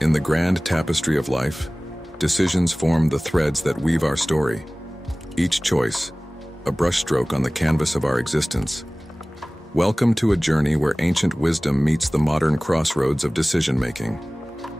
In the grand tapestry of life, decisions form the threads that weave our story. Each choice, a brushstroke on the canvas of our existence. Welcome to a journey where ancient wisdom meets the modern crossroads of decision-making.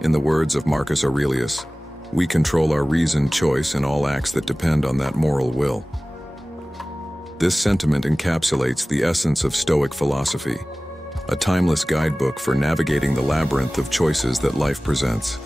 In the words of Marcus Aurelius, we control our reasoned choice in all acts that depend on that moral will. This sentiment encapsulates the essence of Stoic philosophy, a timeless guidebook for navigating the labyrinth of choices that life presents.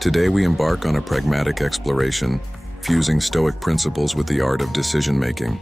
Today we embark on a pragmatic exploration, fusing Stoic principles with the art of decision-making.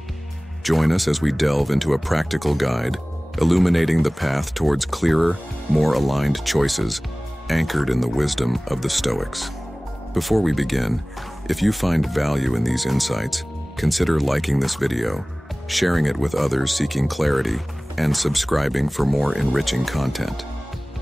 Join us as we delve into a practical guide, illuminating the path towards clearer, more aligned choices, anchored in the wisdom of the Stoics. Before we begin, if you find value in these insights, consider liking this video, sharing it with others seeking clarity, and subscribing for more enriching content.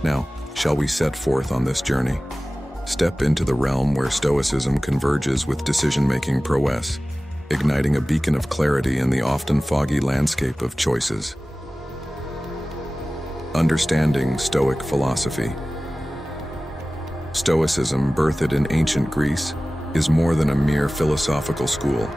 Now, shall we set forth on this journey? Step into the realm where Stoicism converges with decision-making prowess, igniting a beacon of clarity in the often foggy landscape of choices. Understanding Stoic philosophy. Stoicism, birthed in ancient Greece, is more than a mere philosophical school.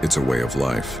It's a way of life.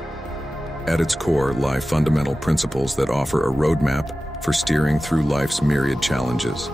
At its core lie fundamental principles that offer a roadmap for steering through life's myriad challenges.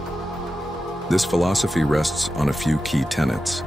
This philosophy rests on a few key tenets.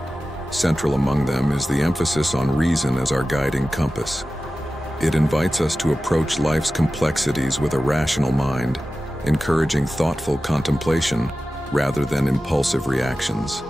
Central among them is the emphasis on reason as our guiding compass. It invites us to approach life's complexities with a rational mind, encouraging thoughtful contemplation rather than impulsive reactions.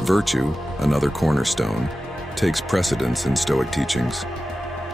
Virtue, another cornerstone, takes precedence in Stoic teachings.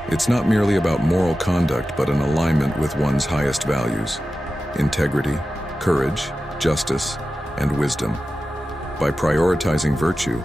It's not merely about moral conduct, but an alignment with one's highest values integrity, courage, justice, and wisdom. By prioritizing virtue,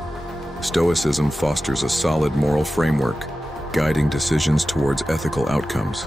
Stoicism fosters a solid moral framework, guiding decisions towards ethical outcomes.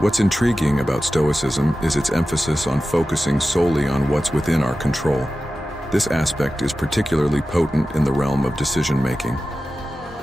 What's intriguing about Stoicism is its emphasis on focusing solely on what's within our control. This aspect is particularly potent in the realm of decision-making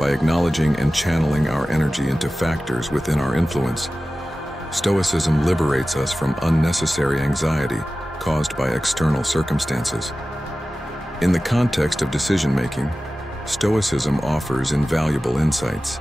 by acknowledging and channeling our energy into factors within our influence. Stoicism liberates us from unnecessary anxiety caused by external circumstances. In the context of decision-making, Stoicism offers invaluable insights.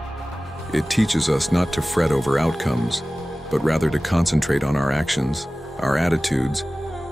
It teaches us not to fret over outcomes, but rather to concentrate on our actions, our attitudes,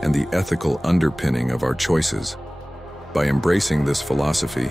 and the ethical underpinning of our choices. By embracing this philosophy,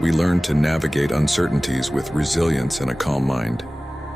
we learn to navigate uncertainties with resilience and a calm mind,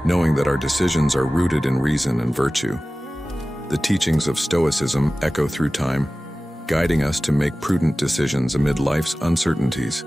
knowing that our decisions are rooted in reason and virtue. The teachings of Stoicism echo through time, guiding us to make prudent decisions amid life's uncertainties.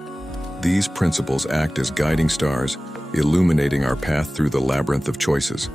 These principles act as guiding stars, illuminating our path through the labyrinth of choices.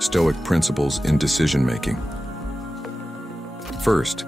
Stoic principles in decision-making. First,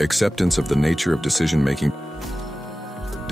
acceptance of the nature of decision-making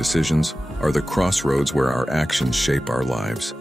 decisions are the crossroads where our actions shape our lives.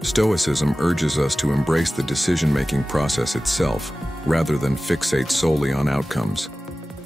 Stoicism urges us to embrace the decision-making process itself, rather than fixate solely on outcomes.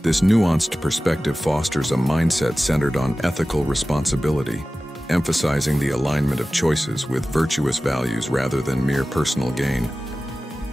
This nuanced perspective fosters a mindset centered on ethical responsibility, emphasizing the alignment of choices with virtuous values rather than mere personal gain.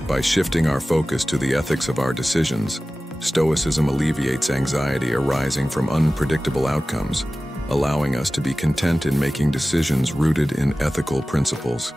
By shifting our focus to the ethics of our decisions, Stoicism alleviates anxiety arising from unpredictable outcomes allowing us to be content in making decisions rooted in ethical principles.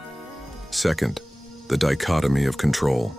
Second, the dichotomy of control.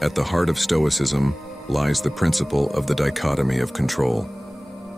At the heart of Stoicism lies the principle of the dichotomy of control,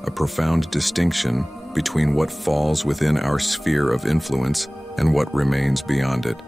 a profound distinction between what falls within our sphere of influence and what remains beyond it.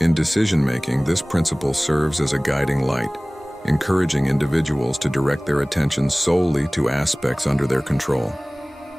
In decision-making, this principle serves as a guiding light, encouraging individuals to direct their attention solely to aspects under their control.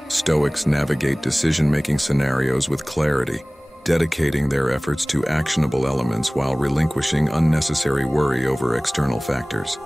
Stoics navigate decision-making scenarios with clarity, dedicating their efforts to actionable elements while relinquishing unnecessary worry over external factors.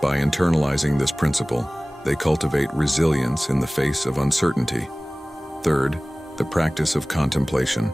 By internalizing this principle, they cultivate resilience in the face of uncertainty. Third, the practice of contemplation.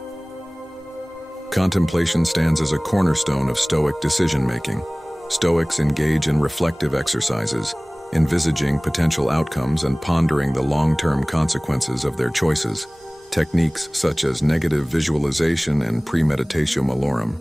Contemplation stands as a cornerstone of Stoic decision-making. Stoics engage in reflective exercises, envisaging potential outcomes and pondering the long-term consequences of their choices. Techniques such as negative visualization and premeditatio malorum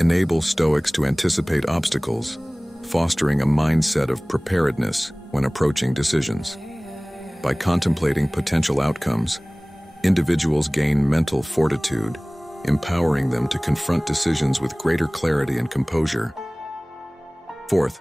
enable Stoics to anticipate obstacles, fostering a mindset of preparedness when approaching decisions. By contemplating potential outcomes, individuals gain mental fortitude, empowering them to confront decisions with greater clarity and composure. Fourth,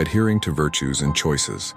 adhering to virtues and choices.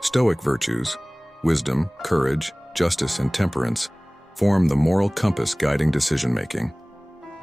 Stoic virtues, wisdom, courage, justice, and temperance, form the moral compass guiding decision-making.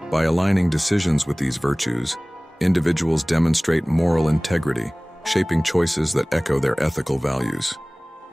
By aligning decisions with these virtues, individuals demonstrate moral integrity, shaping choices that echo their ethical values.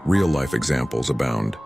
Real-life examples abound,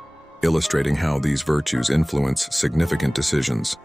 illustrating how these virtues influence significant decisions.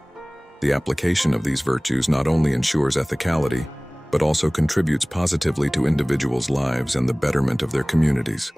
The application of these virtues not only ensures ethicality, but also contributes positively to individuals' lives and the betterment of their communities.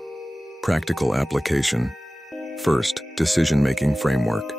Practical application. First, decision-making framework.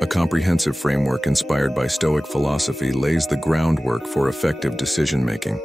A comprehensive framework inspired by Stoic philosophy lays the groundwork for effective decision-making.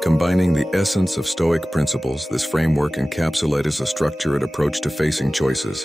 Combining the essence of Stoic principles, this framework encapsulates a structured approach to facing choices.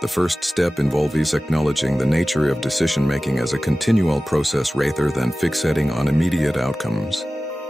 The first step involves acknowledging the nature of decision-making as a continual process rather than fixating on immediate outcomes.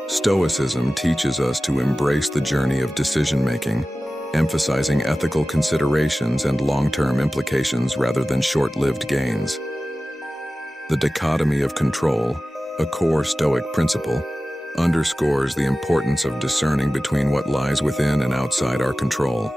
Stoicism teaches us to embrace the journey of decision-making, emphasizing ethical considerations and long-term implications rather than short-lived gains. The dichotomy of control, a core Stoic principle, underscores the importance of discerning between what lies within and outside our control.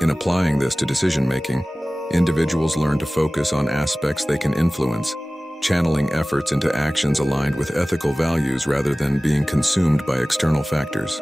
In applying this to decision-making, individuals learn to focus on aspects they can influence, channeling efforts into actions aligned with ethical values rather than being consumed by external factors.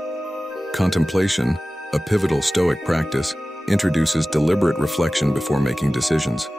Contemplation, a pivotal Stoic practice, introduces deliberate reflection before making decisions.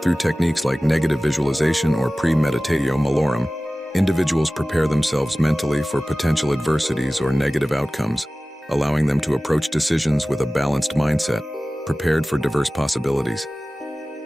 Through techniques like negative visualization or premeditatio malorum, individuals prepare themselves mentally for potential adversities or negative outcomes, allowing them to approach decisions with a balanced mindset, prepared for diverse possibilities.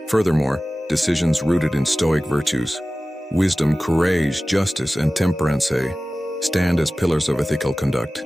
Furthermore, decisions rooted in Stoic virtues, wisdom, courage, justice, and temperance eh, stand as pillars of ethical conduct.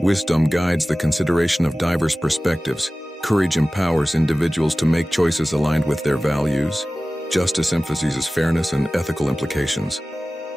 Wisdom guides the consideration of diverse perspectives, courage empowers individuals to make choices aligned with their values, justice emphasizes fairness and ethical implications,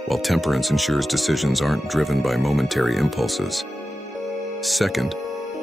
while temperance ensures decisions aren't driven by momentary impulses. Second,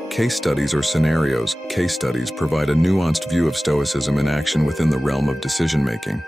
case studies or scenarios. Case studies provide a nuanced view of Stoicism in action within the realm of decision-making.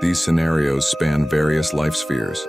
These scenarios span various life spheres,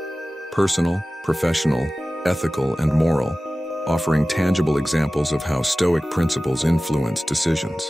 personal, professional, ethical, and moral, offering tangible examples of how Stoic principles influence decisions.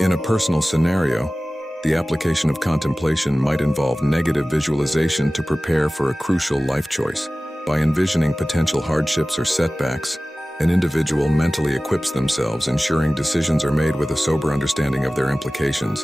In a personal scenario, the application of contemplation might involve negative visualization to prepare for a crucial life choice. By envisioning potential hardships or setbacks, an individual mentally equips themselves, ensuring decisions are made with a sober understanding of their implications.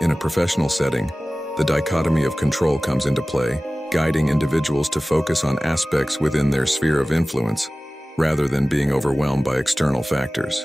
In a professional setting, the dichotomy of control comes into play, guiding individuals to focus on aspects within their sphere of influence, rather than being overwhelmed by external factors.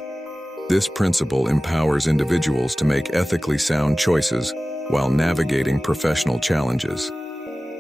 This principle empowers individuals to make ethically sound choices while navigating professional challenges.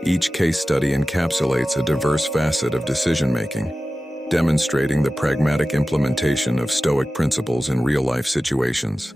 Each case study encapsulates a diverse facet of decision-making, demonstrating the pragmatic implementation of Stoic principles in real-life situations.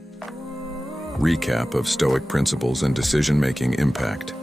Recap of Stoic principles and decision-making impact.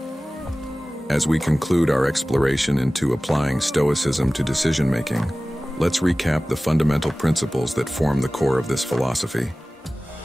As we conclude our exploration into applying Stoicism to decision-making, Let's recap the fundamental principles that form the core of this philosophy.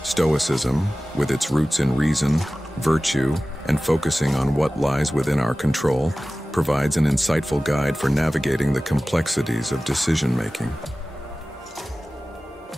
Stoicism, with its roots in reason, virtue, and focusing on what lies within our control, provides an insightful guide for navigating the complexities of decision-making.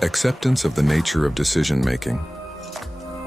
Acceptance of the nature of decision-making.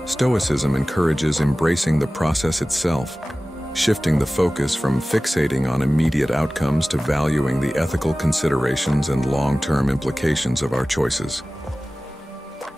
Stoicism encourages embracing the process itself shifting the focus from fixating on immediate outcomes to valuing the ethical considerations and long-term implications of our choices.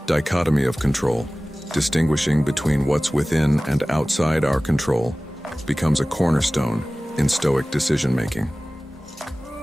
Dichotomy of control, distinguishing between what's within and outside our control, becomes a cornerstone in Stoic decision-making.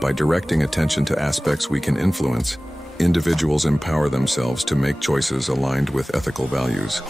By directing attention to aspects we can influence, individuals empower themselves to make choices aligned with ethical values.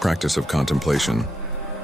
Practice of contemplation,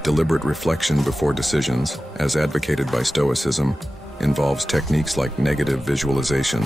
Deliberate reflection before decisions, as advocated by Stoicism, involves techniques like negative visualization.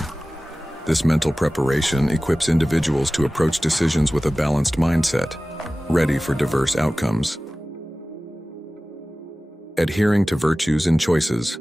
This mental preparation equips individuals to approach decisions with a balanced mindset, ready for diverse outcomes. Adhering to virtues and choices,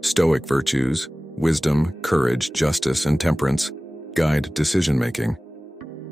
Stoic virtues, wisdom, courage, justice, and temperance guide decision-making.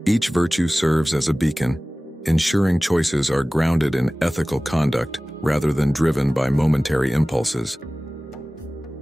Each virtue serves as a beacon, ensuring choices are grounded in ethical conduct rather than driven by momentary impulses.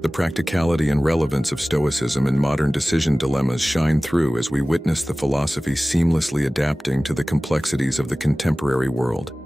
The practicality and relevance of Stoicism in modern decision dilemmas shine through as we witness the philosophy seamlessly adapting to the complexities of the contemporary world.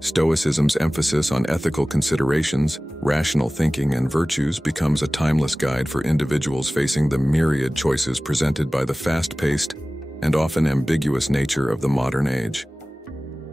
Stoicism's emphasis on ethical considerations, rational thinking, and virtues becomes a timeless guide for individuals facing the myriad choices presented by the fast-paced and often ambiguous nature of the modern age.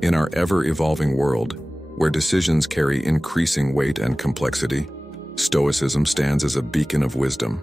In our ever-evolving world, where decisions carry increasing weight and complexity, Stoicism stands as a beacon of wisdom.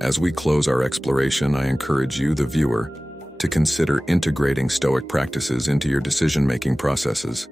As we close our exploration, I encourage you, the viewer, to consider integrating Stoic practices into your decision-making processes.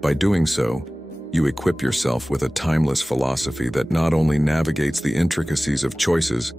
By doing so, you equip yourself with a timeless philosophy that not only navigates the intricacies of choices,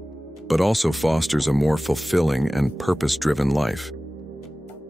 but also fosters a more fulfilling and purpose-driven life.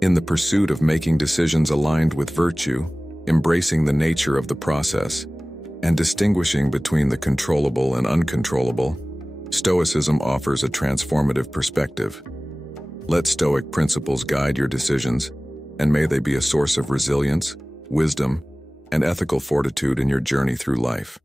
In the pursuit of making decisions aligned with virtue, embracing the nature of the process, and distinguishing between the controllable and uncontrollable, Stoicism offers a transformative perspective. Let Stoic principles guide your decisions, and may they be a source of resilience, wisdom, and ethical fortitude in your journey through life.